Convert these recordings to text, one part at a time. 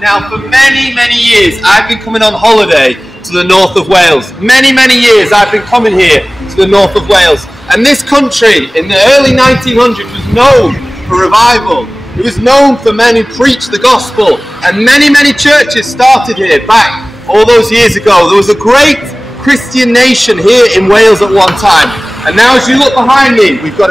now for many, many years, I've been coming on holiday to the north of Wales. Many, many years I've been coming here to the north of Wales. And this country in the early 1900s was known for revival. It was known for men who preached the gospel. And many, many churches started here back all those years ago. There was a great Christian nation here in Wales at one time. And now as you look behind me, we've got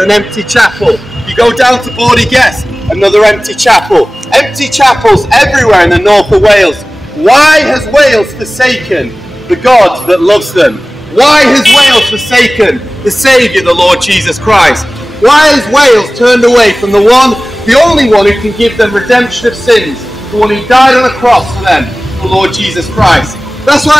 an empty chapel. You go down to Bordy Guest, another empty chapel. Empty chapels everywhere in the north of Wales. Why has Wales forsaken the God that loves them? Why has Wales forsaken the Saviour, the Lord Jesus Christ? Why has Wales turned away from the one, the only one who can give them redemption of sins, the one who died on a cross for them, the Lord Jesus Christ? That's why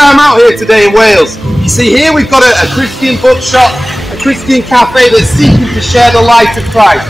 I'm out here today in Wales. You see, here we've got a, a Christian bookshop, a Christian cafe that's seeking to share the light of Christ.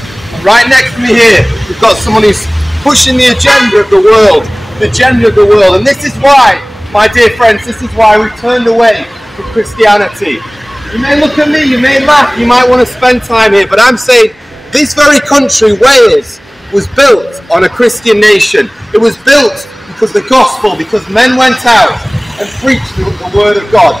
Right next to me here, we've got someone who's pushing the agenda of the world, the agenda of the world. And this is why, my dear friends, this is why we've turned away from Christianity. You may look at me, you may laugh, you might want to spend time here, but I'm saying this very country, Wales, was built on a Christian nation. It was built because the gospel, because men went out and preached the, the word of God.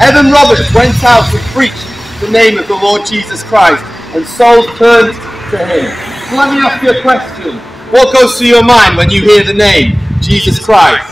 Evan Roberts went out and preached the name of the Lord Jesus Christ, and souls turned to him. So let me ask you a question. What goes through your mind when you hear the name Jesus Christ?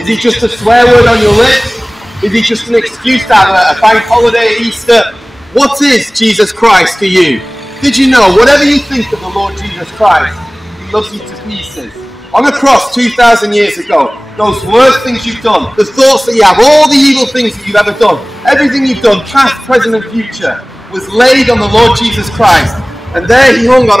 Is he just a swear word on your lips? Is he just an excuse to have a, a bank holiday at Easter? What is Jesus Christ to you? Did you know, whatever you think of the Lord Jesus Christ, he loves you to pieces. On the cross 2,000 years ago, those worst things you've done, the thoughts that you have, all the evil things that you've ever done, everything you've done, past, present, and future, was laid on the Lord Jesus Christ. And there he hung on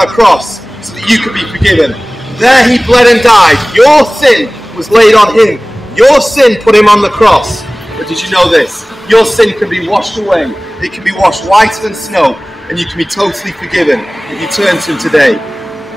a cross so that you could be forgiven. There he bled and died. Your sin was laid on him. Your sin put him on the cross. But did you know this? Your sin can be washed away. It can be washed whiter than snow, and you can be totally forgiven if you turn to him today.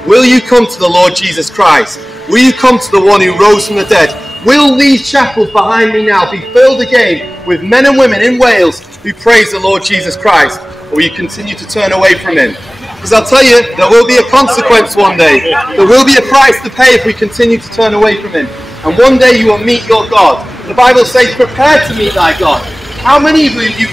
Will you come to the Lord Jesus Christ? Will you come to the one who rose from the dead? Will these chapels behind me now be filled again with men and women in Wales who praise the Lord Jesus Christ? Or will you continue to turn away from him? Because I'll tell you, there will be a consequence one day. There will be a price to pay if we continue to turn away from him. And one day you will meet your God. The Bible says, prepare to meet thy God. How many of you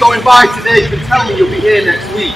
going by today can tell me you'll be here next week?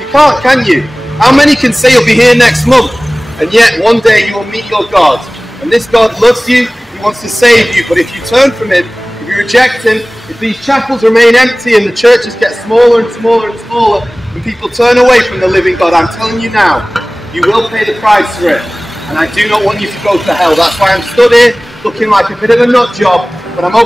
You can't, can you? How many can say you'll be here next month? And yet one day you will meet your God. And this God loves you, He wants to save you. But if you turn from Him, if you reject Him, if these chapels remain empty and the churches get smaller and smaller and smaller, and people turn away from the living God, I'm telling you now, you will pay the price for it. And I do not want you to go to hell. That's why I'm stood here looking like a bit of a nut job, but I'm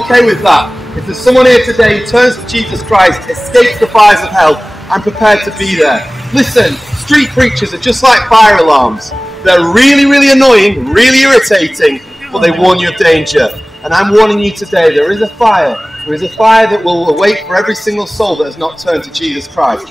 okay with that. If there's someone here today who turns to Jesus Christ, escapes the fires of hell, I'm prepared to be there. Listen, street preachers are just like fire alarms. They're really, really annoying, really irritating, but they warn you of danger. And I'm warning you today, there is a fire. There is a fire that will await for every single soul that has not turned to Jesus Christ.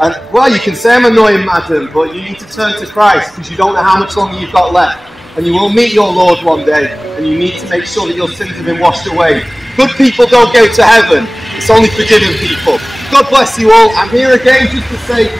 And, well, you can say I'm annoying, madam, but you need to turn to Christ because you don't know how much longer you've got left. And you will meet your Lord one day, and you need to make sure that your sins have been washed away. Good people don't go to heaven. It's only forgiven people. God bless you all. I'm here again just to say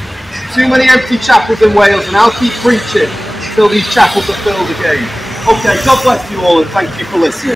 too many empty chapels in Wales, and I'll keep preaching until these chapels are filled again. Okay, God bless you all, and thank you for listening.